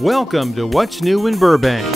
Welcome to What's New in Burbank.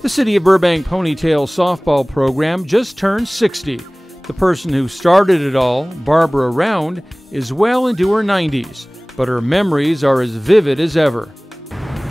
The City of Burbank Ponytail softball program just turned 60. The person who started it all, Barbara Rownd, is well into her 90s, but her memories are as vivid as ever.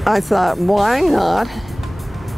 I thought, why not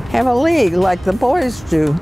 have a league like the boys do?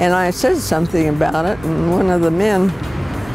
And I said something about it, and one of the men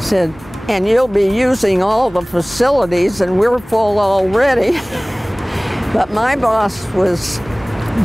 said, and you'll be using all the facilities, and we're full already. but my boss was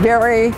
very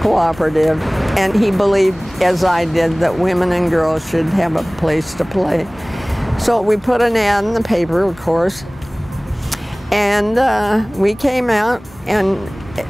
cooperative, and he believed, as I did, that women and girls should have a place to play. So we put an ad in the paper, of course, and uh, we came out, and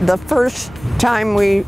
the first time we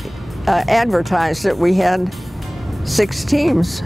uh, advertised it, we had six teams,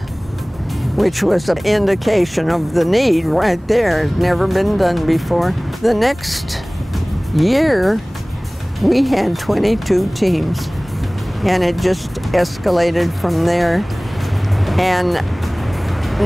which was an indication of the need right there. It's never been done before. The next year, we had 22 teams, and it just escalated from there. And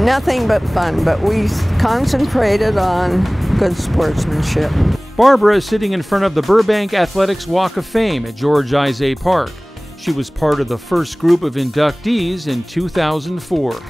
nothing but fun, but we concentrated on good sportsmanship. Barbara is sitting in front of the Burbank Athletics Walk of Fame at George Izay Park. She was part of the first group of inductees in 2004.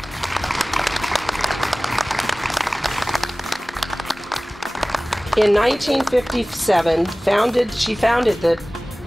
In 1957, founded, she founded the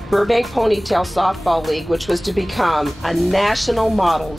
Burbank Ponytail Softball League, which was to become a national model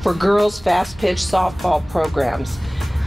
for girls' fast pitch softball programs.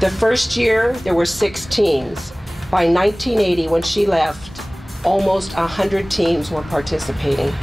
The first year, there were six teams. By 1980, when she left, almost 100 teams were participating.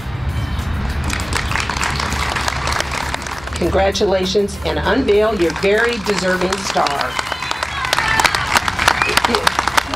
Congratulations and unveil your very deserving star.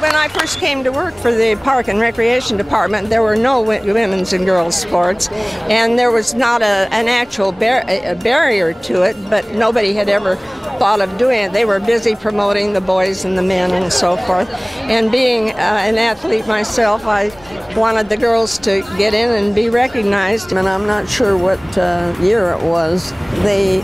When I first came to work for the Park and Recreation Department, there were no women's and girls sports, and there was not a, an actual bar a barrier to it, but nobody had ever thought of doing it. They were busy promoting the boys and the men and so forth. And being uh, an athlete myself, I wanted the girls to get in and be recognized. And I'm not sure what uh, year it was. They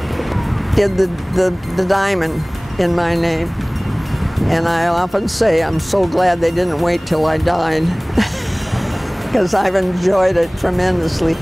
did the, the, the diamond in my name. And I often say I'm so glad they didn't wait till I died because I've enjoyed it tremendously.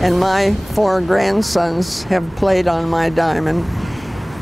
And my four grandsons have played on my diamond.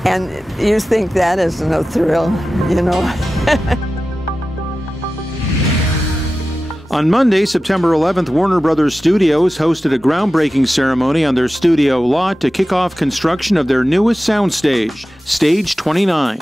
And you think that isn't a thrill, you know. On Monday, September 11th, Warner Brothers Studios hosted a groundbreaking ceremony on their studio lot to kick off construction of their newest soundstage, Stage 29.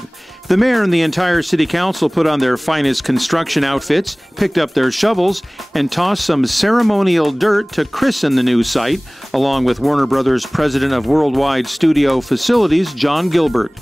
The mayor and the entire city council put on their finest construction outfits, picked up their shovels, and tossed some ceremonial dirt to christen the new site, along with Warner Brothers president of Worldwide Studio Facilities, John Gilbert.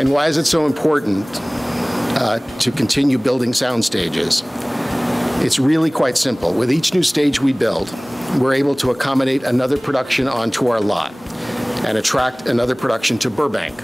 And why is it so important uh, to continue building sound stages? It's really quite simple. With each new stage we build, we're able to accommodate another production onto our lot and attract another production to Burbank.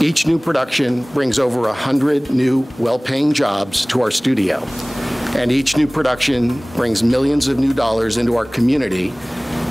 Each new production brings over 100 new, well-paying jobs to our studio. And each new production brings millions of new dollars into our community,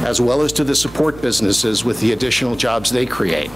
as well as to the support businesses with the additional jobs they create.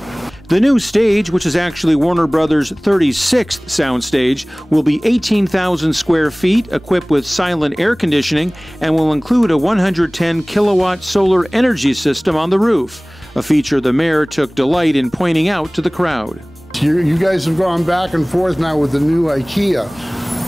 The new stage, which is actually Warner Brothers' 36th soundstage, will be 18,000 square feet, equipped with silent air conditioning, and will include a 110 kilowatt solar energy system on the roof, a feature the mayor took delight in pointing out to the crowd. You, guys have gone back and forth now with the new IKEA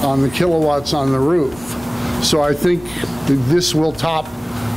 on the kilowatts on the roof. So I think this will top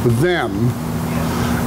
them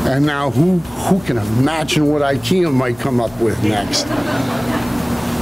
and now who, who can imagine what IKEA might come up with next?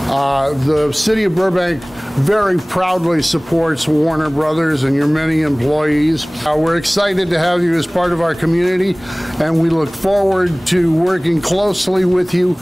Uh, the city of Burbank very proudly supports Warner Brothers and your many employees. Uh, we're excited to have you as part of our community and we look forward to working closely with you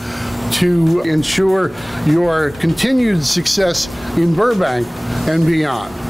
to ensure your continued success in Burbank and beyond.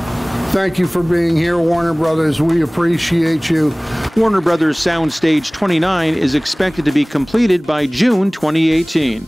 Thank you for being here, Warner Brothers. We appreciate you. Warner Brothers Soundstage 29 is expected to be completed by June 2018.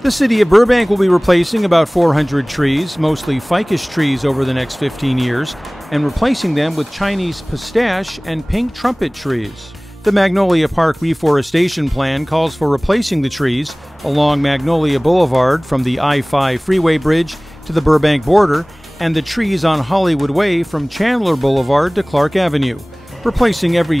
The city of Burbank will be replacing about 400 trees, mostly ficus trees, over the next 15 years, and replacing them with Chinese pistache and pink trumpet trees. The Magnolia Park Reforestation Plan calls for replacing the trees along Magnolia Boulevard from the I 5 freeway bridge to the Burbank border and the trees on Hollywood Way from Chandler Boulevard to Clark Avenue. Replacing every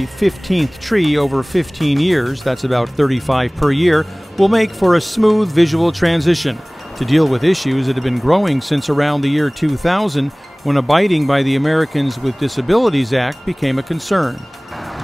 15th tree over 15 years, that's about 35 per year, will make for a smooth visual transition to deal with issues that have been growing since around the year 2000 when abiding by the Americans with Disabilities Act became a concern.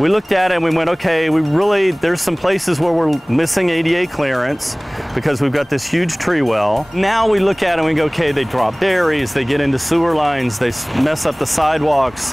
We looked at it and we went, okay, we really, there's some places where we're missing ADA clearance because we've got this huge tree well. Now we look at it and we go, okay, they drop berries, they get into sewer lines, they mess up the sidewalks,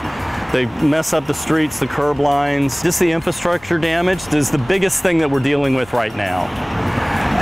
they mess up the streets, the curb lines. Just the infrastructure damage is the biggest thing that we're dealing with right now.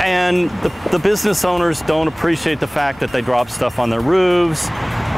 And the, the business owners don't appreciate the fact that they drop stuff on their roofs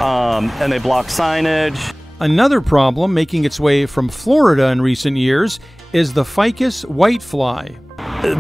um, and they block signage. Another problem making its way from Florida in recent years is the ficus whitefly.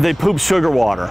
They poop sugar water.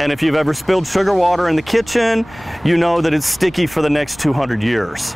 And if you've ever spilled sugar water in the kitchen, you know that it's sticky for the next 200 years.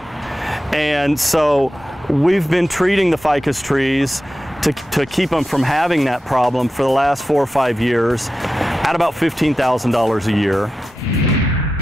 And so we've been treating the ficus trees to, to keep them from having that problem for the last four or five years at about $15,000 a year.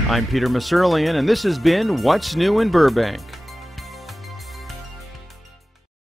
I'm Peter Musurlian, and this has been What's New in Burbank.